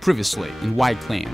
Previously in Yclan,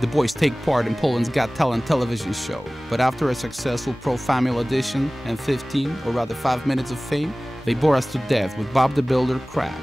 the boys take part in Poland's Got Talent television show, but after a successful Pro Family audition and 15, or rather 5 minutes of fame, they bore us to death with Bob the Builder crap.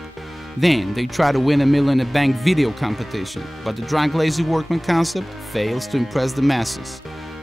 Then they try to win a million a bank video competition, but the drunk lazy workman concept fails to impress the masses.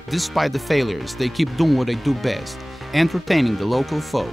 Despite the failures, they keep doing what they do best, entertaining the local folk.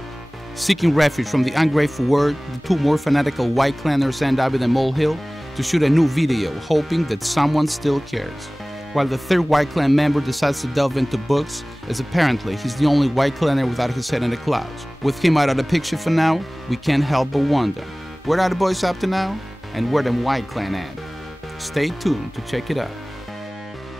Seeking refuge from the ungrateful world, the two more fanatical Yclanners end up in a molehill to shoot a new video, hoping that someone still cares. While the third Yclan member decides to delve into books, as apparently he's the only Yclanner without his head in the clouds. With him out of the picture for now, we can't help but wonder, where are the boys up to now? And where them Yclan at? Stay tuned to check it out.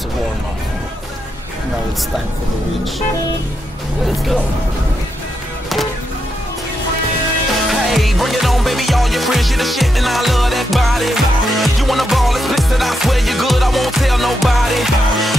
It was just a warm up. Now it's time for the reach. Let's go. Hey, bring it on, baby. All your friends, you the shit, and I love that body. You wanna ball explicit, I swear you're good, I won't tell nobody.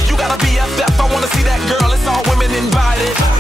You gotta be FF, I wanna see that girl, it's all women invited.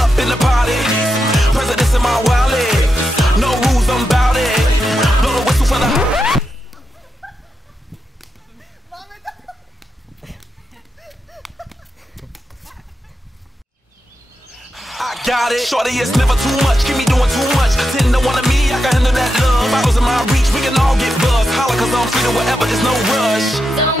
Got it. Shorty, it's never too much. Keep me doing too much. Ten to one of me, I can handle that love. Bottles in my reach, we can all get buzzed. Holla, cause I'm free to whatever, there's no rush.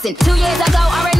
Bryson? Two years ago, I ran